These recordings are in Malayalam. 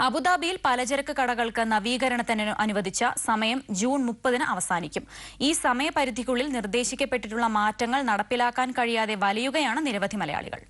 അബുദാബിയിൽ പലചരക്ക് കടകൾക്ക് നവീകരണത്തിന് അനുവദിച്ച സമയം ജൂൺ മുപ്പതിന് അവസാനിക്കും. ഈ സമയപരിധിക്കുള്ളിൽ നിർദ്ദേശിക്കപ്പെട്ടിട്ടുള്ള മാറ്റങ്ങൾ നടപ്പിലാക്കാൻ കഴിയാതെ വലയുകയാണ് നിരവധി മലയാളികൾ.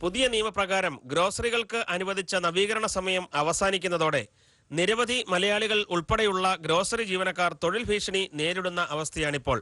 പുതിയ നിയമപ്രകാരം ഗ്രോസറികൾക്ക് അനുവദിച്ച നവീകരണ സമയം അവസാനിക്കുന്നതോടെ നിരവധി മലയാളികൾ ഉൾപ്പെടെയുള്ള ഗ്രോസറി ജീവനക്കാർ തൊഴിൽ ഭീഷണി നേരിടുന്ന അവസ്ഥയാണിപ്പോൾ.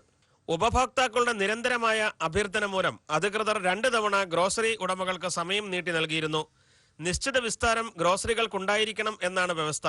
ഉപഭോക്താക്കളുടെ നിരന്തരമായ അഭ്യർത്ഥന മൂലം അധികൃതർ രണ്ട് തവണ ഗ്രോസറി ഉടമകൾക്ക് സമയം നീട്ടി നൽകിയിരുന്നു. നിശ്ചിത വിസ്താരം ഗ്രോസറികൾക്കുണ്ടായിരിക്കണം എന്നാണ് വ്യവസ്ഥ.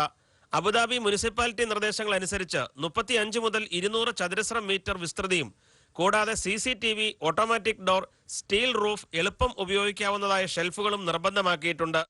അബുദാബി മുനിസിപ്പാലിറ്റി നിർദ്ദേശങ്ങൾ അനുസരിച്ച് മുപ്പത്തി അഞ്ച് മുതൽ ഇരുന്നൂറ് ചതുരശ്ര മീറ്റർ വിസ്തൃതിയും കൂടാതെ C C T V automatic door steel roof എളുപ്പം ഉപയോഗിക്കാവുന്നതായ ഷെൽഫുകളും നിർബന്ധമാക്കിയിട്ടുണ്ട്.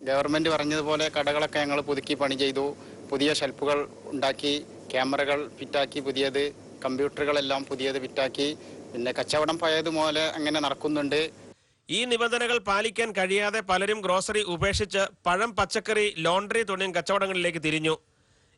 ഗവൺമെന്റ് പറഞ്ഞതുപോലെ കടകളൊക്കെ ഞങ്ങൾ പുതുക്കി പണി ചെയ്തു. പുതിയ ഷെൽഫുകൾ ഉണ്ടാക്കി ക്യാമറകൾ ഫിറ്റാക്കി പുതിയത് കമ്പ്യൂട്ടറുകളെല്ലാം പുതിയത് ഫിറ്റാക്കി. പിന്നെ കച്ചവടം പോയതുപോലെ അങ്ങനെ നടക്കുന്നുണ്ട്. ഈ നിബന്ധനകൾ പാലിക്കാൻ കഴിയാതെ പലരും ഗ്രോസറി ഉപേക്ഷിച്ച് പഴം പച്ചക്കറി ലോണ്ടറി തുടങ്ങിയ കച്ചവടങ്ങളിലേക്ക് തിരിഞ്ഞു.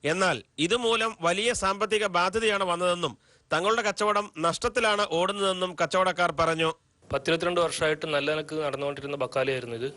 എന്നാൽ ഇതുമൂലം വലിയ സാമ്പത്തിക ബാധ്യതയാണ് വന്നതെന്നും തങ്ങളുടെ കച്ചവടം നഷ്ടത്തിലാണ് ഓടുന്നതെന്നും കച്ചവടക്കാർ പറഞ്ഞു. പത്തിരുപത്തിരണ്ട് വർഷമായിട്ട് നല്ല നിലയ്ക്ക് നടന്നുകൊണ്ടിരുന്ന ബക്കാലയായിരുന്നു ഇത്.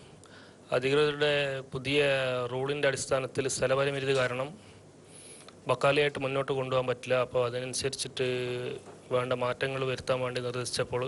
അധികൃതരുടെ പുതിയ റൂളിന്റെ അടിസ്ഥാനത്തിൽ സ്ഥലപരിമിതി കാരണം ബക്കാലയായിട്ട് മുന്നോട്ട് കൊണ്ടുപോകാൻ പറ്റില്ല. അപ്പോൾ അതിനനുസരിച്ചിട്ട് വേണ്ട മാറ്റങ്ങൾ വരുത്താൻ വേണ്ടി നിർദ്ദേശിച്ചപ്പോൾ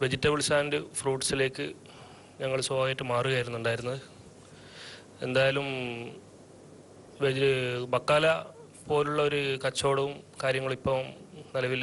വെജിറ്റബിൾസ് ആൻഡ് ഫ്രൂട്ട്സിലേക്ക് ഞങ്ങൾ സ്വാഭാവികമായിട്ട് മാറുകയായിരുന്നു ഉണ്ടായിരുന്നത്. എന്തായാലും വെജ് ബക്കാല പോലുള്ള ഒരു കച്ചവടവും കാര്യങ്ങളും ഇപ്പം നിലവിൽ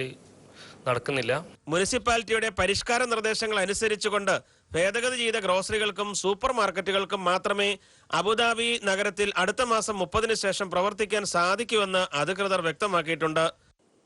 നടക്കുന്നില്ല. മുനിസിപ്പാലിറ്റിയുടെ പരിഷ്കാര നിർദ്ദേശങ്ങൾ അനുസരിച്ചുകൊണ്ട് ഭേദഗതി ചെയ്ത ഗ്രോസറികൾക്കും സൂപ്പർ മാർക്കറ്റുകൾക്കും മാത്രമേ അബുദാബി നഗരത്തിൽ അടുത്ത മാസം മുപ്പതിന് ശേഷം പ്രവർത്തിക്കാൻ സാധിക്കുമെന്ന് അധികൃതർ വ്യക്തമാക്കിയിട്ടുണ്ട്.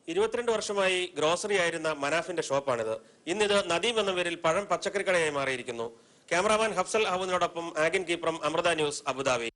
ഇരുപത്തിരണ്ട് വർഷമായി ഗ്രോസറി ആയിരുന്ന മനാഫിന്റെ ഷോപ്പാണിത്. ഇന്നിത് നദീം എന്ന പേരിൽ പഴം പച്ചക്കറി കടയായി മാറിയിരിക്കുന്നു. ക്യാമറാമാൻ ഹഫ്സൽ അഹമ്മദിനോടൊപ്പം ആഗിൻ കീപ്രം അമൃത ന്യൂസ് അബുദാബി.